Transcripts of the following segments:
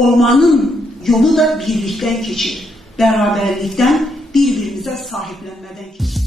olmanın yolu da birlikten geçir. Beraberlikten, birbirimize sahiplenmeden geçir.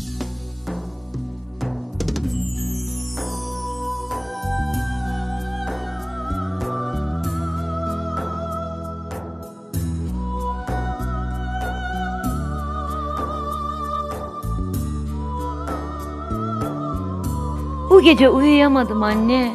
Bu gece uyuyamadım anne.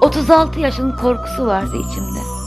36 yaşın korkusu vardı içimde.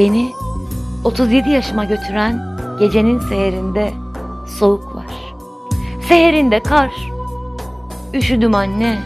Beni 37 yaşıma götüren gecenin seherinde soğuk var. Seherinde kar. Üşüdüm anne.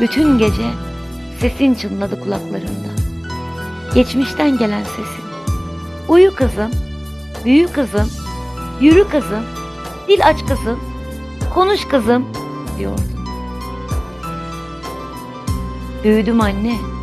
Bütün gece sesin çınladı kulaklarımda. Geçmişten gelen sesin. Uyu kızım, büyü kızım, yürü kızım, dil aç kızım, konuş kızım diyordun. Büyüdüm anne.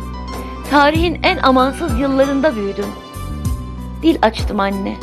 Tarihin en amansız yıllarında büyüdüm. Dil açtım anne.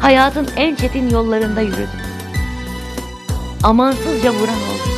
Hayatın en çetin yollarında yürüdüm. Amansızca vuran oldum.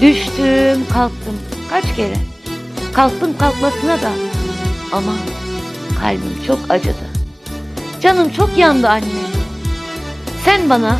Düştüm, kalktım. Kaç kere? Kalktım kalkmasına da. Ama kalbim çok acıdı. Canım çok yandı anne. Sen bana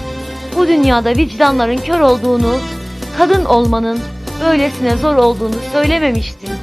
bu dünyada vicdanların kör olduğunu, kadın olmanın böylesine zor olduğunu söylememiştin.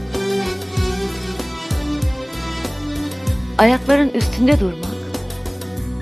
Ayakların üstünde durmak,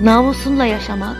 namusunla yaşamak,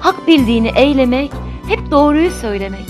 hak bildiğini eylemek, hep doğruyu söylemek.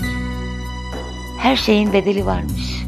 Her şeyin bedeli varmış.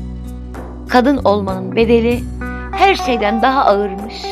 Kadın olmanın bedeli her şeyden daha ağırmış.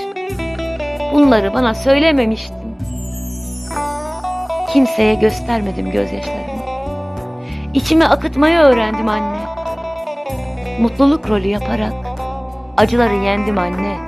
Bunları bana söylememiştin. Kimseye göstermedim gözyaşlarımı. İçime akıtmayı öğrendim anne. Mutluluk rolü yaparak acıları yendim anne.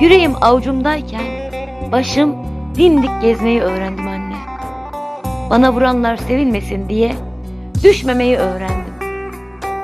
Yüreğim avucumdayken başım dimdik gezmeyi öğrendim anne. Bana vuranlar sevilmesin diye düşmemeyi öğrendim.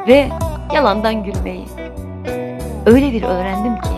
Ve yalandan gülmeyi. Öyle bir öğrendim ki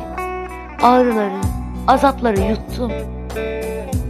ağrıları, azapları yuttum.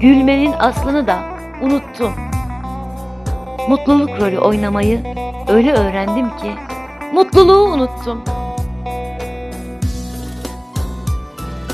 Gülmenin aslını da unuttum. Mutluluk rolü oynamayı öyle öğrendim ki mutluluğu unuttum.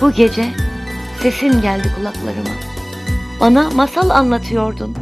Bu gece sesin geldi kulaklarıma. Bana masal anlatıyordun.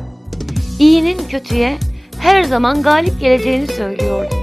İyinin kötüye her zaman galip geleceğini söylüyordun.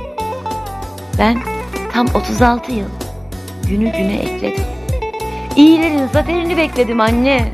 Ben tam 36 yıl günü güne ekledim. İyilerin zaferini bekledim anne.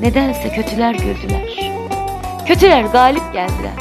Nedense kötüler güldüler. Kötüler galip geldiler.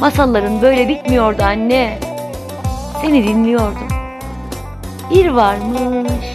Masalların böyle bitmiyordu anne. Seni dinliyordum. Bir varmış,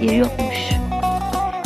bir yokmuş.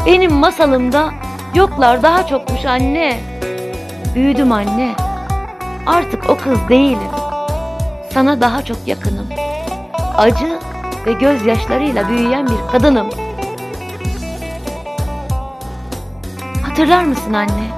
Benim masalımda yoklar daha çokmuş anne. Büyüdüm anne. Artık o kız değilim. Sana daha çok yakınım. Acı ve gözyaşlarıyla büyüyen bir kadınım. Hatırlar mısın anne?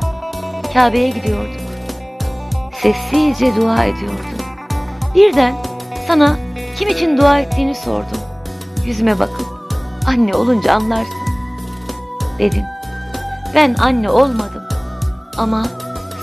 Kabe'ye gidiyorduk. Sessizce dua ediyordum. Birden sana kim için dua ettiğini sordum. Yüzüme bakıp anne olunca anlarsın dedim. Ben anne olmadım ama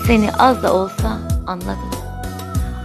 seni az da olsa anladım.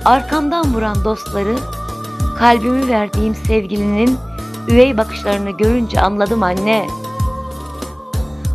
Arkamdan vuran dostları, kalbimi verdiğim sevgilinin üvey bakışlarını görünce anladım anne.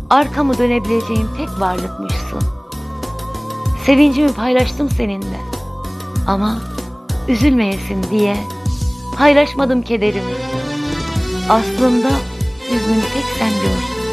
Arkamı dönebileceğim tek varlıkmışsın. Sevincimi paylaştım seninle. Ama üzülmeyesin diye paylaşmadım kederimi. Aslında hüznümü tek sen gördün.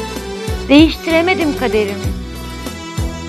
Değiştiremedim kaderimi.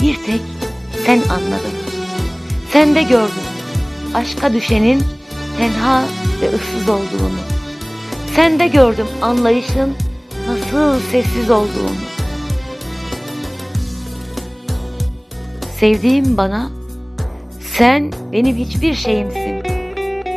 Bir tek sen anladın. Sen de gördün aşka düşenin tenha ve ıssız olduğunu. Sen de gördüm anlayışın nasıl sessiz olduğunu. Sevdiğim bana sen benim hiçbir şeyimsin.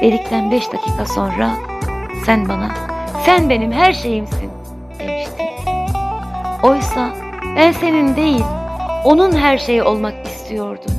Dedikten beş dakika sonra sen bana sen benim her şeyimsin demiştin. Oysa ben senin değil onun her şeyi olmak istiyordum.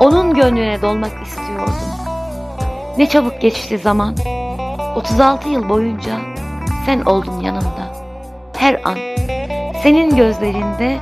Onun gönlüne dolmak istiyordum. Ne çabuk geçti zaman. 36 yıl boyunca sen oldun yanımda. Her an senin gözlerinde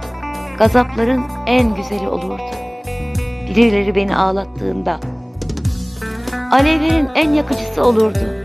gazapların en güzeli olurdu. Birileri beni ağlattığında alevlerin en yakıcısı olurdu.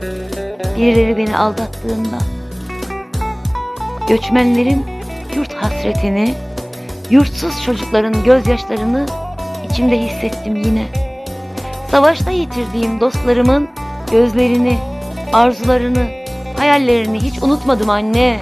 Birileri beni aldattığında göçmenlerin yurt hasretini, yurtsuz çocukların gözyaşlarını içimde hissettim yine. Savaşta yitirdiğim dostlarımın gözlerini, arzularını, hayallerini hiç unutmadım anne.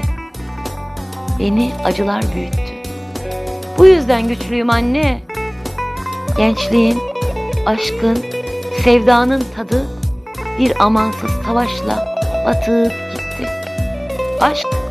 Beni acılar büyüttü. Bu yüzden güçlüyüm anne. Gençliğin, aşkın, sevdanın tadı bir amansız savaşla batıp gitti. Aşk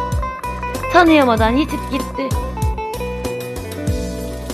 tanıyamadan yitip gitti.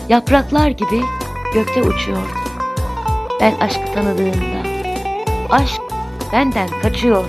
Yapraklar gibi gökte uçuyordu. Ben aşkı tanıdığımda aşk benden kaçıyordu.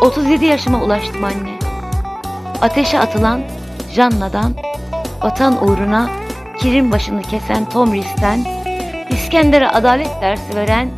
37 yaşıma ulaştım anne. Ateşe atılan Janna'dan, vatan uğruna kirin başını kesen Tomris'ten, İskender'e adalet dersi veren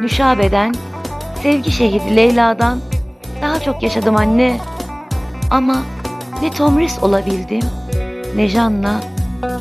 Nüşabe'den, sevgi şehidi Leyla'dan daha çok yaşadım anne. Ama ne Tomris olabildim, ne Janna,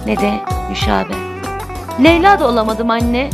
ne de Nüşabe. Leyla da olamadım anne.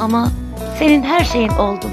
Ama senin her şeyin oldum.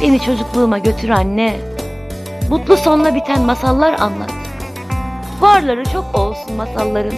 Beni çocukluğuma götür anne. Mutlu sonla biten masallar anlat. Varları çok olsun masalların.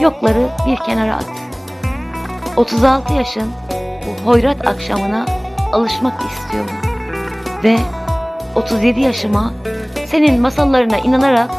Yokları bir kenara at. 36 yaşın bu hoyrat akşamına alışmak istiyorum. Ve 37 yaşıma senin masallarına inanarak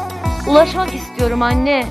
ulaşmak istiyorum anne.